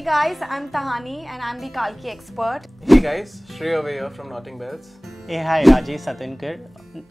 Hey guys, I'm Tahani and I'm the Kalki expert. Hey guys, Shrey over here from Knotting Bells. Hey, hi, Rajesh Satinkar,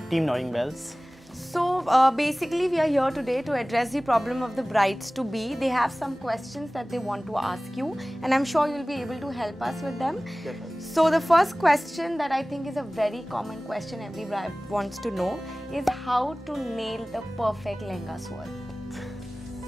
Team Knotting Bells. So uh, basically, we are here today to address the problem of the brides to be. They have some questions that they want to ask you, and I'm sure you'll be able to help us with them. Definitely. So the first question that I think is a very common question every bride wants to know is how to nail the perfect lehenga swirl.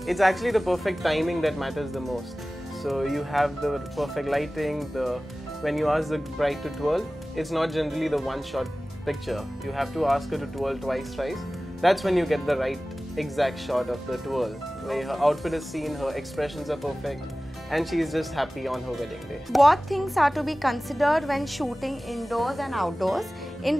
It's actually the perfect timing that matters the most. So you have the perfect lighting, the when you ask the bride to twirl, it's not generally the one shot picture. You have to ask her to twirl twice, thrice. That's when you get the right exact shot of the twirl, where her outfit is seen, her expressions are perfect, and she is just happy on her wedding day. What things are to be considered when shooting indoors and outdoors in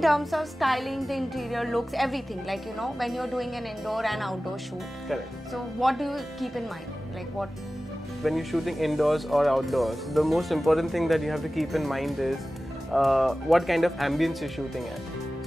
terms of styling, the interior looks, everything? Like, you know, when you're doing an indoor and outdoor shoot. Correct. So, what do you keep in mind? Like, what? When you're shooting indoors or outdoors, the most important thing that you have to keep in mind is uh, what kind of ambience you're shooting at.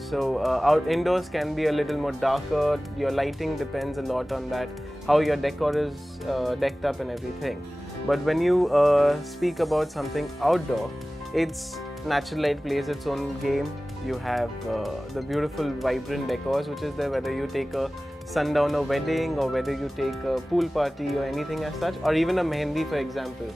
So uh, out indoors can be a little more darker. Your lighting depends a lot on that. How your decor is uh, decked up and everything. But when you uh, speak about something outdoor, it's natural light plays its own game. You have uh, the beautiful, vibrant decors, which is there. Whether you take a sundowner wedding or whether you take a pool party or anything as such, or even a mehendi, for example.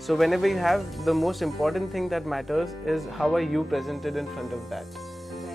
So whenever you have the most important thing that matters is how are you presented in front of that.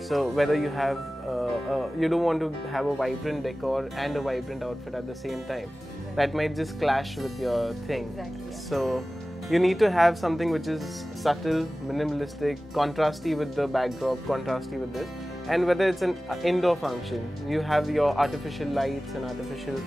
So whether you have, uh, uh, you don't want to have a vibrant decor and a vibrant outfit at the same time. That might just clash with your thing. Exactly, yeah. So you need to have something which is subtle, minimalistic, contrasty with the backdrop, contrasty with this. And whether it's an indoor function, you have your artificial lights and artificial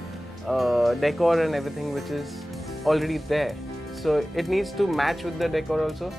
uh, decor and everything which is already there. So it needs to match with the decor also.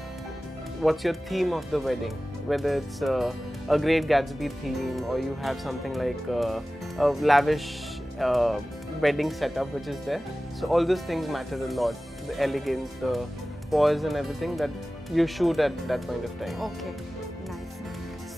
What's your theme of the wedding? Whether it's uh, a great Gatsby theme or you have something like uh, a lavish uh, wedding setup which is there. So all these things matter a lot. The elegance, the pose and everything that you shoot at that point of time. Okay.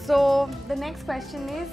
So, the next question is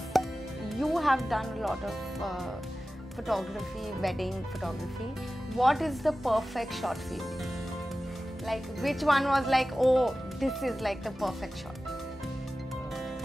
you have done a lot of uh, photography, wedding photography. What is the perfect shot for you? Like, which one was like, oh, this is like the perfect shot?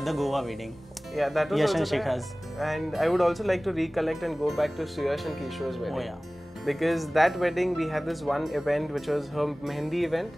The Goa wedding. Yeah, that was Yash also and there. Shikha's. And I would also like to recollect and go back to Suyash and Kishwar's wedding. Oh, yeah. Because that wedding, we had this one event which was her mehendi event,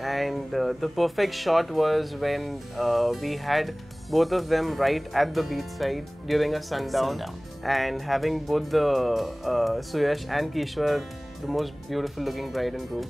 and uh, the perfect shot was when uh, we had both of them right at the beach side during a sundown, Sundown. and having both the uh, Suyash and Kishwar, the most beautiful looking bride and groom,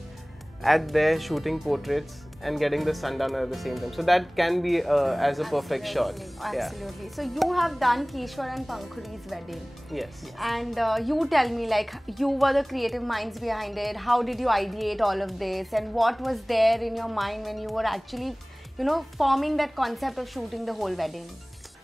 at there shooting portraits and getting the sundown at the same time. So that can be uh, as a perfect shot. Absolutely, Yeah. Absolutely. So, you have done Kishwar and Pankhuri's wedding. Yes. And uh, you tell me, like, you were the creative minds behind it. How did you ideate all of this? And what was there in your mind when you were actually, you know, forming that concept of shooting the whole wedding?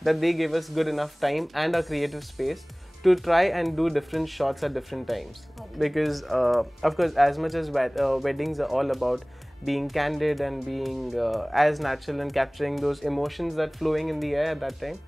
that they gave us good enough time and a creative space to try and do different shots at different times because uh, of course as much as wed- uh, weddings are all about being candid and being uh, as natural and capturing those emotions that flowing in the air at that time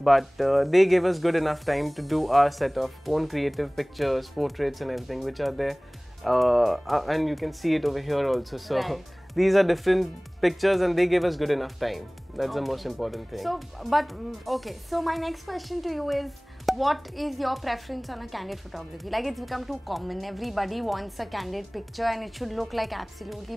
but uh, they gave us good enough time to do our set of own creative pictures portraits and everything which are there uh, uh, and you can see it over here also so Right. These are different pictures and they gave us good enough time that's the most important thing So, but mm, okay. So, my next question to you is what is your preference on a candid photography? Like, it's become too common. Everybody wants a candid picture and it should look like absolutely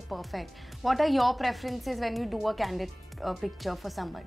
perfect. What are your preferences when you do a candid uh, picture for somebody?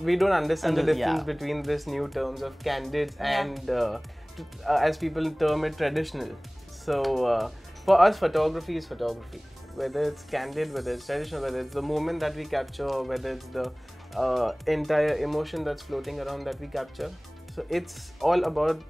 we don't understand the difference yeah. between this new terms of candid Yeah. and uh, t- uh, as people term it traditional so uh, for us photography is photography whether it's candid whether it's traditional whether it's the moment that we capture or whether it's the uh, entire emotion that's floating around that we capture so it's all about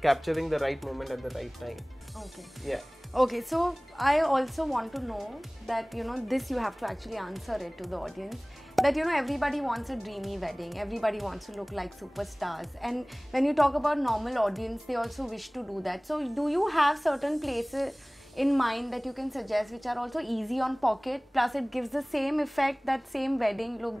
capturing the right moment at the right time Okay. yeah Okay, so I also want to know that you know this you have to actually answer it to the audience that you know everybody wants a dreamy wedding, everybody wants to look like superstars, and when you talk about normal audience, they also wish to do that. So, do you have certain places in mind that you can suggest which are also easy on pocket, plus it gives the same effect, that same wedding look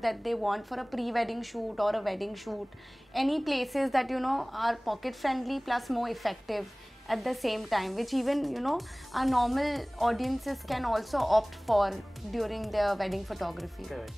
that they want for a pre-wedding shoot or a wedding shoot? Any places that you know are pocket friendly plus more effective at the same time, which even you know our normal audiences can also opt for during their wedding photography. Correct.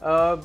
Uh,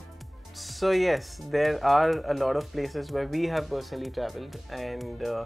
so yes, there are a lot of places where we have personally traveled and uh,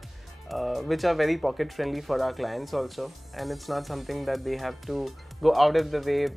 uh, which are very pocket friendly for our clients also, and it's not something that they have to go out of the way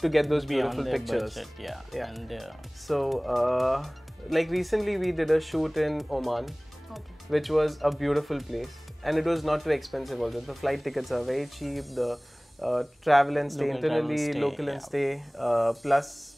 to get those beautiful their pictures. budget, yeah. Yeah. And uh, So, uh, like recently, we did a shoot in Oman, Okay. which was a beautiful place, and it was not too expensive. Also, the flight tickets are very cheap. The uh, travel and stay Local travel and internally, stay, local yeah. and stay, uh, plus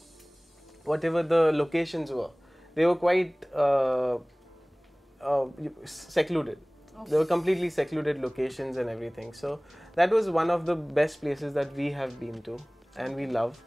whatever the locations were, they were quite uh, you- secluded. They were completely secluded locations and everything. So that was one of the best places that we have been to, and we love.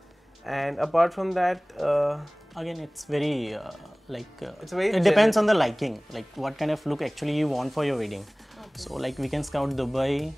And apart from that. Uh, again, it's very uh, like uh, It's very it depends on the liking, like what kind of look actually you want for your wedding. So like we can scout Dubai,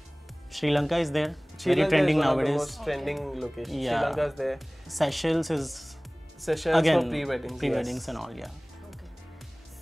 Sri Lanka is there, Sri very Lanka trending is one nowadays. Of the most trending locations. Yeah. Sri Lanka is there. Seychelles is Seychelles again for pre-weddings. pre-weddings yes. and all. Yeah.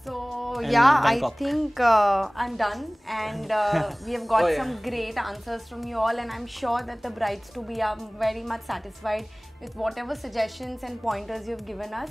So And yeah, Bangkok. I think uh, I'm done, and uh, we have got Oh, yeah. some great answers from you all, and I'm sure that the brides to be are very much satisfied with whatever suggestions and pointers you've given us.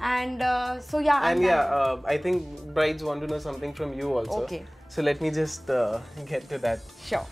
And uh, so yeah, I'm And yeah, uh, I think brides want to know something from you also. Okay. So let me just uh, get to that. sure.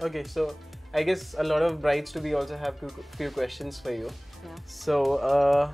Okay, so I guess a lot of brides to be also have few, few questions for you. Yeah. So uh,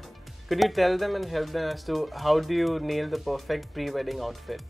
could you tell them and help them as to how do you nail the perfect pre-wedding outfit?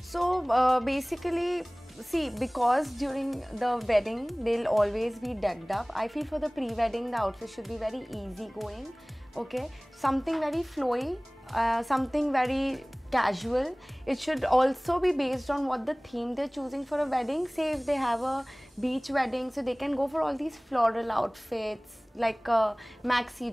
So uh, basically, see, because during the wedding they'll always be decked up. I feel for the pre-wedding the outfit should be very easy going. Okay, something very flowy, uh, something very casual. It should also be based on what the theme they're choosing for a wedding. Say if they have a beach wedding, so they can go for all these floral outfits like a maxi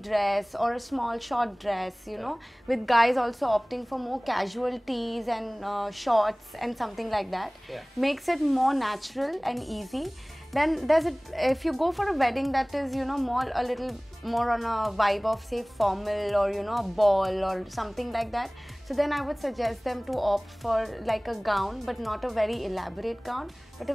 dress or a small short dress, you know, with guys also opting for more casual tees and uh, shorts and something like that. Yeah. Makes it more natural and easy. Then there's a, if you go for a wedding that is, you know, more a little more on a vibe of say formal or you know a ball or something like that. So then I would suggest them to opt for like a gown, but not a very elaborate gown, but a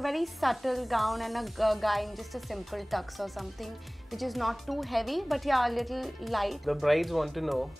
very subtle gown and a guy in just a simple tux or something, which is not too heavy, but yeah, a little light. The brides want to know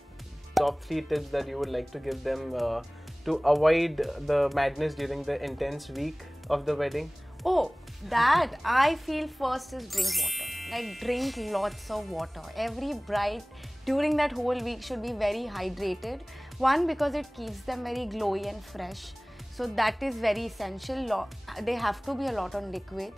top three tips that you would like to give them uh, to avoid the madness during the intense week of the wedding. Oh, that I feel first is drink water. Like drink lots of water. Every bride during that whole week should be very hydrated. One because it keeps them very glowy and fresh. So that is very essential. They have to be a lot on liquids.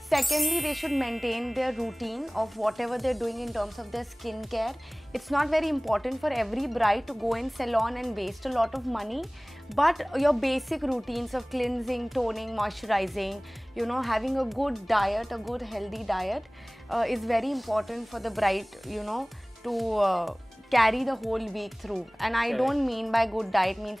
Secondly, they should maintain their routine of whatever they're doing in terms of their skincare. It's not very important for every bride to go in salon and waste a lot of money, but your basic routines of cleansing, toning, moisturizing, you know, having a good diet, a good healthy diet uh, is very important for the bride, you know, to uh, carry the whole week through. And I Correct. don't mean by good diet means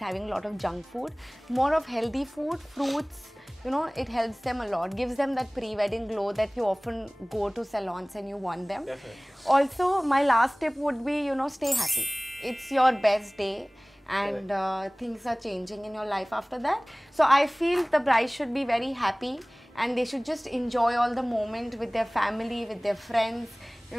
having a lot of junk food, more of healthy food, fruits, you know, it helps them a lot, gives them that pre wedding glow that you often go to salons and you want them. Definitely. Also, my last tip would be, you know, stay happy. It's your best day and uh, things are changing in your life after that. So I feel the bride should be very happy and they should just enjoy all the moment with their family, with their friends, you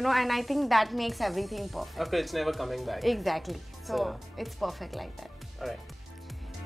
know, and I think that makes everything perfect. Okay, it's never coming back. Exactly. So So- it's perfect like that. All right.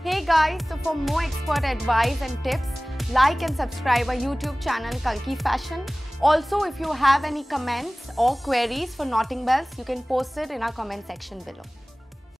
Hey guys, so for more expert advice and tips, like and subscribe our YouTube channel Kalki Fashion. Also, if you have any comments or queries for Knotting Bells, you can post it in our comment section below.